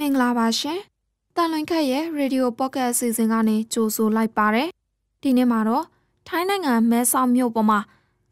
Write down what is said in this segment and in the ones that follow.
မင်္ဂလာပါရှင်။တန်လွင်ခက်ရဲ့ Radio Pocket အစီအစဉ်ကနေကြိုဆိုလိုက်ပါရယ်။ဒီနေ့မှာတော့ထိုင်းနိုင်ငံမဲဆောက်မြို့ပေါ်မှာ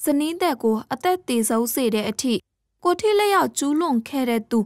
ဇနီးသက်ကိုအသက်သေဆုံးစေတဲ့အထိကိုထိလက်ရောက်ကျူးလွန်ခဲ့တဲ့သူ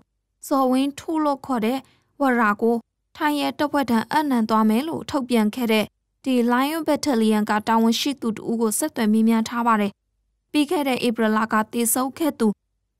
ဇော်ဝင်းထိုးလို့ခေါ်တဲ့ဝရာကိုထိုင်းရဲ့တပ်ဖွဲ့ထံအနံသွားမယ်လို့ထုတ်ပြန်ခဲ့တဲ့ဒီ Lion Battalion ကတာဝန်ရှိသူတဦးကိုဆက်သွယ်မေးမြန်းထားပါတယ်။ပြီးခဲ့တဲ့ဧပြီလကသေဆုံးခဲ့သူ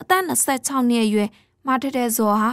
အသက်26နှစ်အရွယ်မထတဲ့ဇော်ဟာ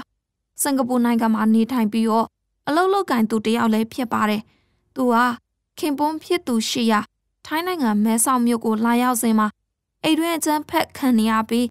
စင်ကာပူနိုင်ငံမှာနေထိုင်ပြီးတော့အလုပ်လုပ်ကင်သူတယောက်လည်းဖြစ်ပါတယ်။သူဟာခင်ပွန်းဖြစ်သူရှိရာထိုင်းနိုင်ငံမဲဆောက်မြို့ကိုလာရောက်စဉ်မှာအိမ်တွင်းအကျန်းဖက်ခံနေရပြီး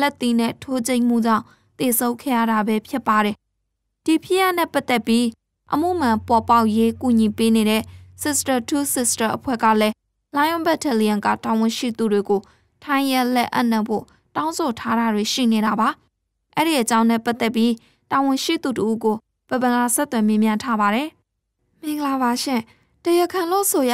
လက်သီးနဲ့ထိုးကျိတ်မှုကြောင့်တေဆုပ်ခဲ့ရတာပဲဖြစ်ပါတယ်။ဒီဖြစ်ရနဲ့ပတ်သက်ပြီးအမှုမှန်ပေါ်ပေါက်ရေးကူညီပေးနေတဲ့ Sister to Sister အဖွဲ့ကလည်း Lion Battalion ကတာဝန်ရှိသူတွေကိုထိုင်းရဲလက်အပ်နှံဖို့တောင်းဆိုထားတာတွေရှိနေတာပါ။အဲ့ဒီအကြောင်းနဲ့ပတ်သက်ပြီး တာဝန်ရှိသူတို့ကိုပပန်ကဆက်သွယ်မေးမြန်းထားပါတယ်။မင်္ဂလာပါရှင်။တရားခံလို့ဆိုရ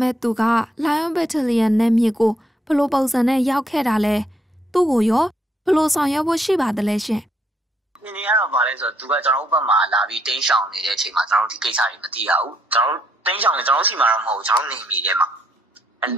မယ့်သူက Lion Battalion နဲ့မြေကိုဘလို့ပုံစံနဲ့ရောက်ခဲ့တာလဲ။သူ့ကိုရောဘလို့ဆောင်ရွက်ဖို့ရှိပါသလဲရှင်။နေနေရတော့ဗာလဲဆိုတော့သူကကျွန်တော်တို့ဘက်မှာလာပြီးတင်းရှောင်နေတဲ့အချိန်မှာကျွန်တော်တို့ဒီကိစ္စတွေမသိရဘူး။ကျွန်တော်တို့တင်းရှောင်နေကျွန်တော်တို့စီမှာတော့မဟုတ်ဘူးကျွန်တော်နေမိထဲမှာ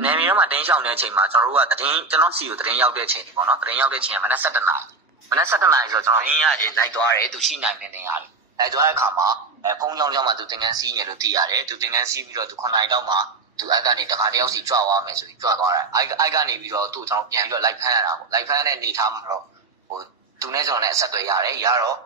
နေမီထဲမှာတင်းရှောင်တဲ့အချိန်မှာကျွန်တော်တို့ကတရင်ကျွန်တော်စီကိုတရင်ရောက်တဲ့အချိန်ပေါ့နော်တရင်ရောက်တဲ့အချိန်ကမနက်7:00နာရီ မနက်7:00နာရီဆိုတော့ကျွန်တော်ရင်းရချင်းလိုက်သွားတယ်သူရှိနိုင်တဲ့နေရာလေးလိုက်သွားတဲ့အခါမှာအဲဖုန်းကြောင်းကြောင်းမှာသူတင်ကန်းစီးနေလို့သိရတယ်သူတင်ကန်းစီးပြီးတော့သူ9နာရီလောက်မှာသူအဲ့ကနေတခါတယောက်စီကြွသွားမယ်ဆိုပြီးကြွသွားတယ်အဲ့အဲ့ကနေပြီးတော့သူ့ကျွန်တော်ပြန်ပြီးတော့လိုက်ဖမ်းရတာပေါ့လိုက်ဖမ်းတဲ့အနေထားမှာတော့ဟိုသူနဲ့ကျွန်တော်နဲ့အဆက်အသွယ်ရတယ်ရတော့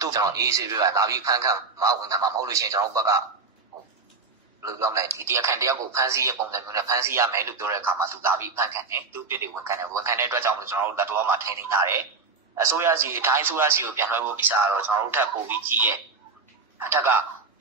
သူ့ကျွန်တော်အေးဆေးပြလာပြီးဖမ်းခံမဝင်ခံမှာမဟုတ်လို့ရှိရင်ကျွန်တော်ဘက်ကလို့ပြောမယ်ဒီတရားခံတယောက်ကိုဖမ်းဆီးရပုံစံမျိုးနဲ့ဖမ်းဆီးရမယ်လို့ပြောတဲ့အခါမှာသူလာပြီးဖမ်းခံတယ်သူပြစ်တွေဝန်ခံတယ်ဝန်ခံတဲ့အတွက်ကြောင့်မို့ကျွန်တော်တို့လက်တော်မှာထိန်းနေကြတယ် အစိုးရစီအတိုင်းအစိုးရစီကိုပြန်လွှဲဖို့ကိစ္စကတော့ကျွန်တော်တို့ထပ်ပို့ပြီးကြီးရဲ့အထက်က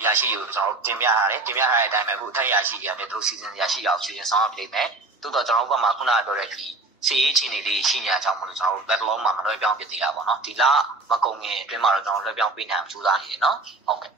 ရရှိကိုကျွန်တော်တို့တင်ပြထားတယ်တင်ပြထားတဲ့အတိုင်းပဲခုအထက်ရရှိရတဲ့သူစီစဉ်ရရှိအောင်စီစဉ်ဆောင်ရပြမယ်သို့တော့ကျွန်တော်တို့ဘက်မှာခုနကပြောတဲ့ဒီစီရေးချင်းတွေလေးရှိနေတဲ့အကြောင်းမလို့ကျွန်တော်တို့လက်လုံးမှာမလွှဲပြောင်းပြသေးတာပေါ့နော်ဒီလမကုံငင်အတွင်းမှာတော့ကျွန်တော်လွှဲပြောင်းပေးနိုင်အောင်ကြိုးစားနေတယ်နော်ဟုတ်ကဲ့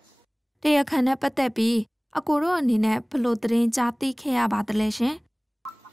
တရားခံနဲ့ပတ်သက်ပြီးအကိုတို့အနေနဲ့ဘလို့သတင်းကြားသိခဲ့ရပါသလဲရှင်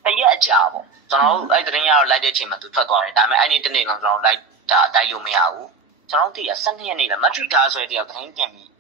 အရက်အကြာပေါ့ကျွန်တော်တို့အဲ့သတင်းရတော့လိုက်တဲ့အချိန်မှာသူထွက်သွားတယ်ဒါပေမဲ့အဲ့ဒီတနေ့လုံးကျွန်တော်လိုက် တာတိုက်လို့မရဘူးကျွန်တော်တို့တည်းက12ရက်နေ့ပဲမက်ထရစ်တာဆိုတဲ့တယောက်သတင်းပြန်ပြီး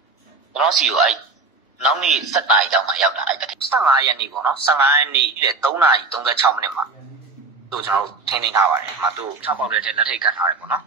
ကျွန်တော်စီကိုအဲ့နောက်နေ့7နာရီတောင်မှရောက်တာအဲ့15ရက်နေ့ပေါ့နော်15ရက်နေ့တဲ့3နာရီ36မိနစ်မှာသူကျွန်တော်တို့ထင်းနေထားပါတယ်မှာသူ6ပေါက်တဲ့လက်ထိတ်ကတ်ထားတယ်ပေါ့နော်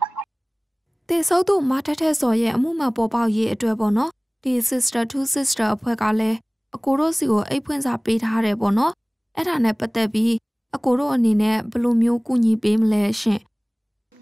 တေဆုပ်သူမာထထက်စော်ရဲ့အမှုမှပေါ်ပေါက်ရေးအတွက်ပေါ့နော်ဒီ sister to sister အဖွဲ့ကလည်းအကိုတို့စီကိုအိတ်ဖွင့်စာပေးထားတယ်ပေါ့နော်အဲ့ဒါနဲ့ပတ်သက်ပြီးအကိုတို့အနေနဲ့ဘယ်လိုမျိုးကူညီပေးမလဲရှင်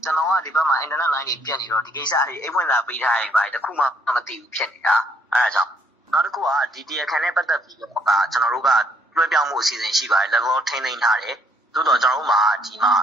ကျွန်တော်ကဒီဘက်မှာ internet line တွေပြတ်နေတော့ဒီကိစ္စတွေအိတ်ဖွင့်စာပေးထားရင်ပါတခုမှမသိဘူးဖြစ်နေတာအဲဒါကြောင့်နောက်တစ်ခုကဒီတရားခံနဲ့ပတ်သက်ပြီးတော့ကကျွန်တော်တို့ကလွှဲပြောင်းမှုအစီအစဉ်ရှိပါတယ် level ထိန်းသိမ်းထားတယ်သို့တော့ကျွန်တော်တို့မှာဒီမှာ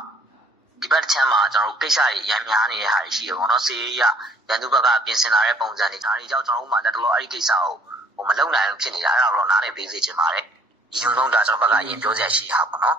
ဒီဘက်ချမ်းမှာကျွန်တော်တို့ကိစ္စတွေရမ်းများနေတဲ့ဟာတွေရှိတယ်ပေါ့နော်စေးရရန်သူဘက်ကပြင်ဆင်လာတဲ့ပုံစံတွေဒါတွေကြောင့်ကျွန်တော်တို့မှာလက်တလောအဲ့ဒီကိစ္စကိုဟိုမလုံနိုင်ဘူးဖြစ်နေတာအဲ့ဒါတော့နားလည်ပေးစေချင်ပါတယ်ဒီလိုလုံးဒါကျွန်တော်ဘက်ကအရင်ပြောစရာရှိတာပေါ့နော်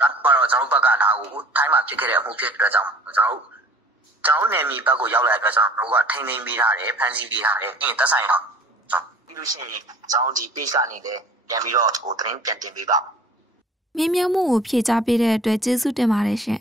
နောက်တော့ကျွန်တော်ဘက်ကဒါကိုထိုင်းမှာဖြစ်ခဲ့တဲ့အမှုဖြစ်တဲ့အတွက်ကြောင့်ကျွန်တော်တို့ကျွန်တော်နယ်မြေဘက်ကိုရောက်လာတဲ့အတွက်ကျွန်တော်တို့ကထိန်းသိမ်းပေးထားတယ်ဖန်ဆီးပေးထားတယ်ပြီးရင်သက်ဆိုင်အောင်ပြီးလို့ရှိရင်ကျွန်တော်ဒီ page ကနေလည်းပြန်ပြီးတော့ဟိုသတင်းပြန်တင်ပေးပါမြင်းမြမှုကိုဖြည့်ချပေးတဲ့အတွက်ကျေးဇူးတင်ပါတယ်ရှင်